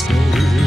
snow.